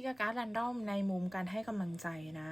พี่กาการ์ดแรนดอมในมุมการให้กำลังใจนะ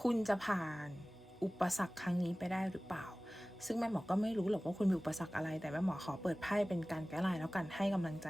คุณจะผ่านอุปสรรคครั้งนี้ไปได้หรือเปล่า ซึ่งแม่หมอก็ไม่รู้หรอกว่าคุณมีอุปสรรคอะไร แต่แม่หมอขอเปิดไพ่เป็นการแก้ไลน์แล้วกันให้กำลังใจ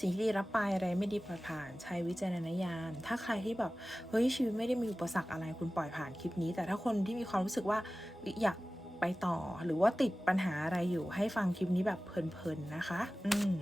สิ่งที่ดีรับไปอะไรไม่ดีปล่อยผ่าน ใช้วิจารณญาณ ถ้าใครที่แบบเฮ้ยชีวิตไม่ได้มีอุปสรรคอะไรคุณปล่อยผ่านคลิปนี้ แต่ถ้าคนที่มีความรู้สึกว่าอยากไปต่อ หรือว่าติดปัญหาอะไรอยู่ ให้ฟังคลิปนี้แบบเพลินๆนะคะ อืม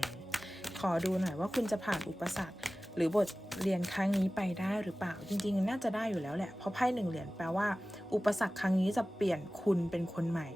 ขอดูหน่อยว่าคุณจะผ่านอุปสรรค หรือบทเรียนครั้งนี้ไปได้หรือเปล่า จริงๆ น่าจะได้อยู่แล้วแหละ เพราะไพ่หนึ่งเหรียญแปลว่า อุปสรรคครั้งนี้จะเปลี่ยนคุณเป็นคนใหม่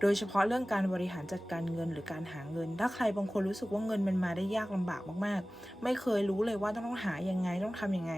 โดยเฉพาะเรื่องการบริหารจัดการเงินหรือการหาเงิน ถ้าใครบางคนรู้สึกว่าเงินมันมาได้ยากลำบากมากๆ ไม่เคยรู้เลยว่าต้องหายังไงต้องทำยังไง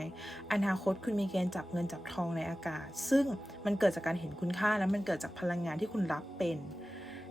อนาคตคุณมีเกณฑ์จับเงินจับทองในอากาศ ซึ่งมันเกิดจากการเห็นคุณค่าและมันเกิดจากพลังงานที่คุณรับเป็น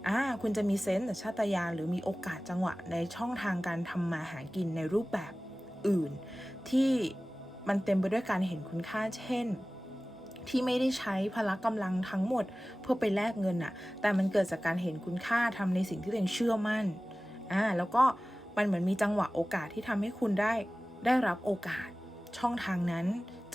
อ่าคุณจะมีเซนส์ชาตญาณหรือมีโอกาสจังหวะในช่องทางการทำมาหากินในรูปแบบ อื่น ที่มันเต็มไปด้วยการเห็นคุณค่าเช่นที่ไม่ได้ใช้พละกำลังทั้งหมดเพื่อไปแลกเงินอะแต่มันเกิดจากการเห็นคุณค่าทำในสิ่งที่ตัวเองเชื่อมั่น อ่า แล้วก็มันเหมือนมีจังหวะโอกาสที่ทำให้คุณได้ได้รับโอกาสช่องทางนั้น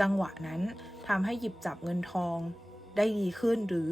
จังหวะนั้นทำให้หยิบจับเงินทอง ได้ดีขึ้น หรือ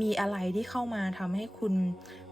มีอะไรที่เข้ามาทำให้คุณ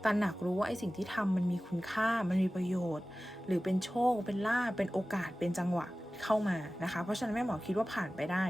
ตระหนักรู้ว่าไอ้สิ่งที่ทำมันมีคุณค่ามันมีประโยชน์ หรือเป็นโชคเป็นลาภเป็นโอกาสเป็นจังหวะเข้ามานะคะ เพราะฉะนั้นแม่หมอคิดว่าผ่านไปได้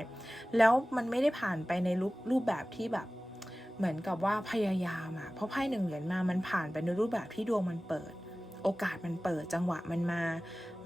แล้วมันไม่ได้ผ่านไปในรูปรูปแบบที่แบบเหมือนกับว่าพยายามอะเพราะไพ่หนึ่งเหรียญมามันผ่านไปในรูปแบบที่ดวงมันเปิด โอกาสมันเปิดจังหวะมันมา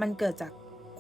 มันเกิดจาก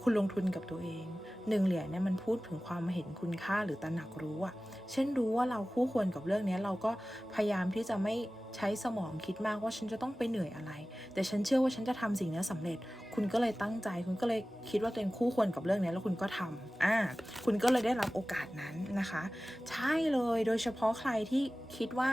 คุณลงทุนกับตัวเองหนึ่งเหรียญเนี่ยมันพูดถึงความเห็นคุณค่าหรือตระหนักรู้อะเช่นรู้ว่าเราคู่ควรกับเรื่องนี้เราก็พยายามที่จะไม่ใช้สมองคิดมากว่าฉันจะต้องไปเหนื่อยอะไร แต่ฉันเชื่อว่าฉันจะทำสิ่งนี้สำเร็จ คุณก็เลยตั้งใจ คุณก็เลยคิดว่าตัวเองคู่ควรกับเรื่องนี้แล้วคุณก็ทำอ่าคุณก็เลยได้รับโอกาสนั้นนะคะ ใช่เลยโดยเฉพาะใครที่คิดว่า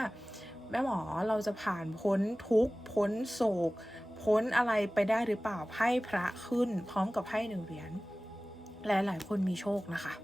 แม่หมอเราจะผ่านพ้นทุกพ้นโศก พ้นอะไรไปได้หรือเปล่าไพ่พระขึ้น พร้อมกับไพ่หนึ่งเหรียญหลายคนมีโชคนะคะ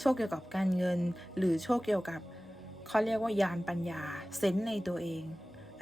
โชคเกี่ยวกับการเงิน หรือโชคเกี่ยวกับเขาเรียกว่ายานปัญญาเซนส์ในตัวเอง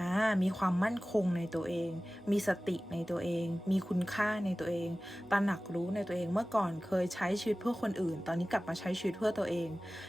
อ่ามีความมั่นคงในตัวเอง มีสติในตัวเอง มีคุณค่าในตัวเอง ตระหนักรู้ในตัวเอง เมื่อก่อนเคยใช้ชีวิตเพื่อคนอื่น ตอนนี้กลับมาใช้ชีวิตเพื่อตัวเอง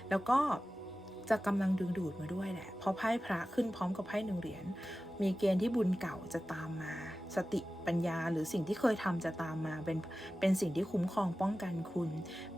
แล้วก็ จะกำลังดึงดูดมาด้วยแหละเพราะไพ่พระขึ้นพร้อมกับไพ่หนึ่งเหรียญมีเกณฑ์ที่บุญเก่าจะตามมา สติปัญญาหรือสิ่งที่เคยทำจะตามมาเป็นเป็นสิ่งที่คุ้มครองป้องกันคุณ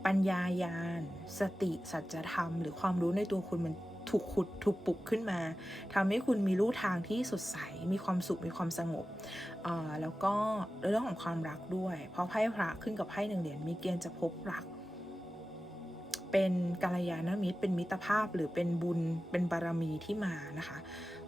ปัญญายาณสติสัจธรรม หรือความรู้ในตัวคุณมันถูกขุดถูกปลุกขึ้นมาทำให้คุณมีลู่ทางที่สดใส มีความสุข มีความสงบเอ่อแล้วก็เรื่องของความรักด้วย เพราะไพ่พระขึ้นกับไพ่หนึ่งเหรียญมีเกณฑ์จะพบรัก เป็นกัลยาณมิตรเป็นมิตรภาพหรือเป็นบุญเป็นบารมีที่มานะคะ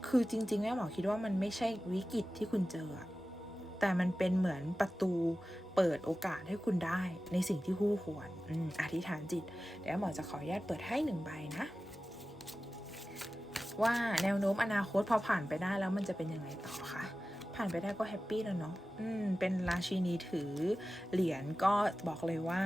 คือจริงๆแม่หมอคิดว่ามันไม่ใช่วิกฤตที่คุณเจอ แต่มันเป็นเหมือนประตูเปิดโอกาสให้คุณได้ในสิ่งที่คู่ควรอือธิษฐานจิตเดี๋ยวหมอจะขออนุญาตเปิดให้หนึ่งใบนะ ว่าแนวโน้มอนาคตพอผ่านไปได้แล้วมันจะเป็นยังไงต่อคะผ่านไปได้ก็แฮปปี้แล้วเนาะอืมเป็นราชินีถือเหรียญก็บอกเลยว่า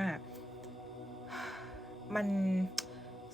มัน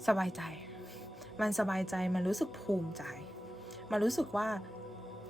สบายใจ มันสบายใจ มันรู้สึกภูมิใจ มันรู้สึกว่า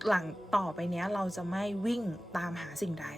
หลังต่อไปเนี้ยเราจะไม่วิ่งตามหาสิ่งใด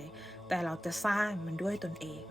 แต่เราจะสร้างมันด้วยตนเอง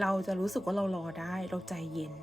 เราจะรู้สึกว่าเรารอได้ เราใจเย็น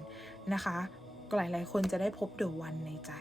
นะคะ หลายๆ คนจะได้พบเดอะวันในใจ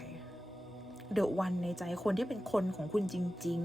เดอะวันในใจคนที่เป็นคนของคุณจริง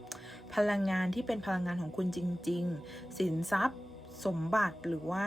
ๆ พลังงานที่เป็นพลังงานของคุณจริง ๆ สินทรัพย์ สมบัติหรือว่า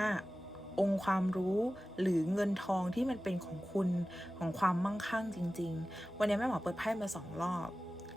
องค์ความรู้หรือเงินทองที่มันเป็นของคุณของความมั่งคั่งจริง ๆ วันนี้แม่หมอเปิดไพ่มาสองรอบ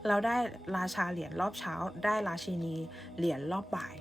เราได้ราชาเหรียญรอบเช้า ได้ราชินีเหรียญรอบบ่าย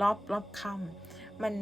รอบรอบค่ำมัน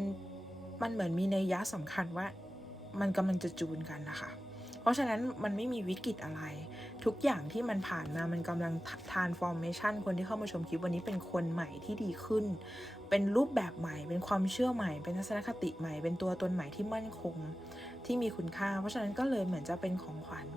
มันเหมือนมีในยยะสำคัญว่า มันกำลังจะจูนกันนะคะ เพราะฉะนั้นมันไม่มีวิกฤตอะไร ทุกอย่างที่มันผ่านมามันกำลัง transformation คนที่เข้ามาชมคลิปวันนี้เป็นคนใหม่ที่ดีขึ้น เป็นรูปแบบใหม่ เป็นความเชื่อใหม่ เป็นทัศนคติใหม่ เป็นตัวตนใหม่ที่มั่นคง ที่มีคุณค่า เพราะฉะนั้นก็เลยเหมือนจะเป็นของขวัญ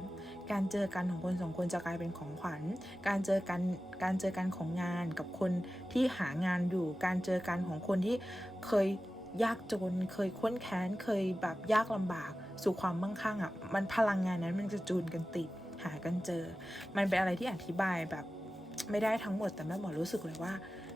การเจอกันของคนสองคนจะกลายเป็นของขวัญ การเจอกัน การเจอกันของงานกับคนที่หางานอยู่ การเจอกันของคนที่เคย ยากจน เคยค้นแค้น เคยแบบยากลำบาก สู่ความมั่งคั่งอะ มันพลังงานนั้นมันจะจูนกันติด หากันเจอ มันเป็นอะไรที่อธิบายแบบไม่ได้ทั้งหมด แต่แม่หมอรู้สึกเลยว่า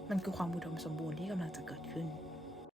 มันคือความอุดมสมบูรณ์ที่กำลังจะเกิดขึ้น